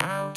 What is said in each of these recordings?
Welcome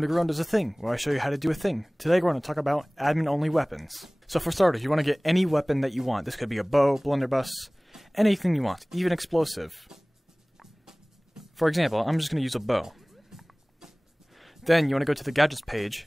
to Grown Does a Thing, where I show you how to do a thing. Today we're going to talk about admin-only weapons. So for starters, you want to get any weapon that you want. This could be a bow, blunderbuss, anything you want, even explosive. For example, I'm just going to use a bow. Then you want to go to the gadgets page,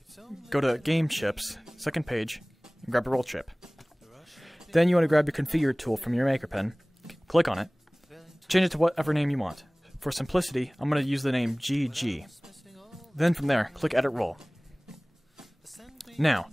go to game chips, second page, and grab a role chip. Then you want to grab your configure tool from your maker pen, click on it, change it to whatever name you want. For simplicity, I'm going to use the name GG. Then from there, click Edit Role. Now,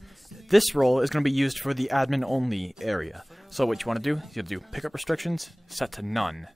this role is going to be used for the admin only area. So what you want to do, is you do pickup restrictions, set to none.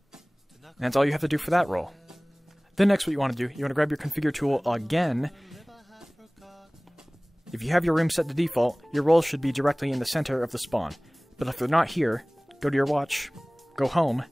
And that's all you have to do for that role. Then next what you want to do, you want to grab your configure tool again. If you have your room set to default, your roles should be directly in the center of the spawn. But if they're not here, go to your watch, go home,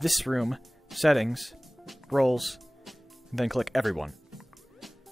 this room, settings, roles, and then click everyone.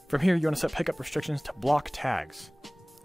From here, you want to set pickup restrictions to block tags.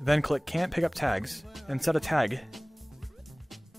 Then click Can't Pick Up Tags, and set a tag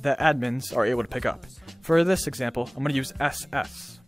that admins are able to pick up. For this example, I'm going to use SS.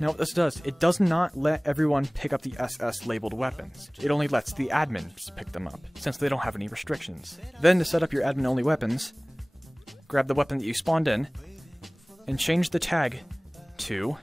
Now what this does, it does not let everyone pick up the SS labeled weapons. It only lets the admins pick them up, since they don't have any restrictions. Then to set up your admin only weapons, grab the weapon that you spawned in, and change the tag to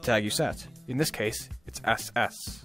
the tag you set. In this case, it's SS.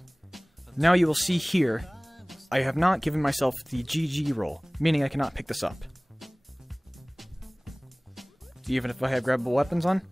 Now you will see here, I have not given myself the GG role, meaning I cannot pick this up. Even if I have grabbable weapons on,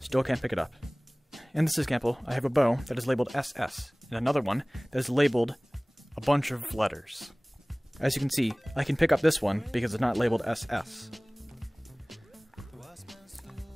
still can't pick it up. In this example, I have a bow that is labeled SS, and another one that is labeled a bunch of letters. As you can see, I can pick up this one because it's not labeled SS.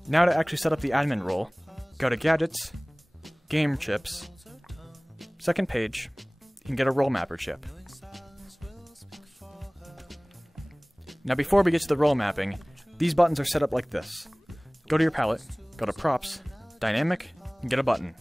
Now to actually set up the admin role, go to Gadgets, Game Chips, second page, you can get a role mapper chip. Now before we get to the role mapping, these buttons are set up like this. Go to your palette, go to Props, Dynamic, and get a button.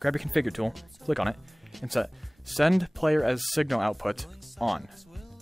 Grab your configure tool, click on it, and set Send Player as Signal Output on.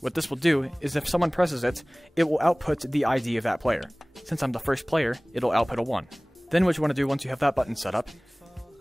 What this will do is if someone presses it, it will output the ID of that player. Since I'm the first player, it'll output a 1. Then what you want to do once you have that button set up,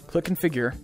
click Configure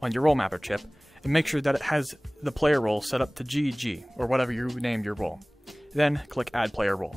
on your role mapper chip, and make sure that it has the player role set up to GG, or whatever you named your role. Then click Add Player Role.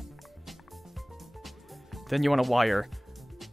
Then you want to wire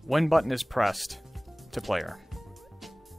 when button is pressed to player.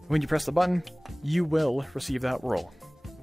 When you press the button, you will receive that role.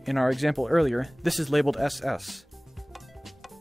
In our example earlier, this is labeled SS,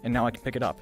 and now I can pick it up.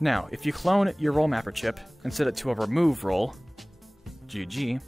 Now, if you clone your role mapper chip and set it to a remove role, GG,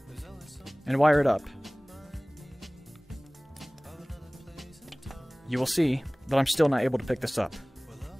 and wire it up, you will see that I'm still not able to pick this up.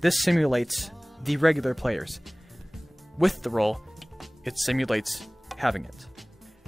This simulates the regular players. With the role, it simulates having it.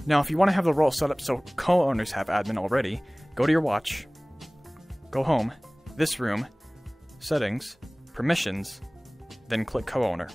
Now, if you want to have the role set up so co-owners have admin already, go to your watch, go home, this room, settings, permissions, then click co-owner.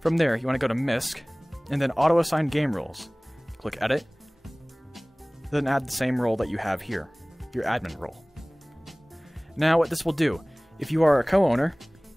From there, you want to go to MISC, and then auto-assign game roles. Click edit, then add the same role that you have here, your admin role. Now what this will do, if you are a co-owner,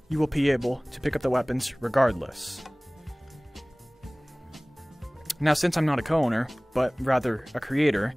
you will be able to pick up the weapons regardless. Now since I'm not a co-owner, but rather a creator,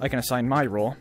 I can assign my role.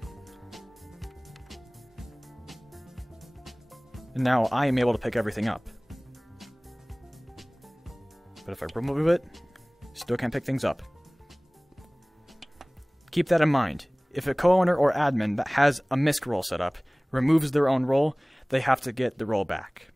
And now I am able to pick everything up. But if I remove it, still can't pick things up. Keep that in mind. If a co-owner or admin that has a MISC role set up removes their own role, they have to get the role back.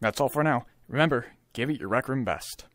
That's all for now. Remember, give it your Rec Room best.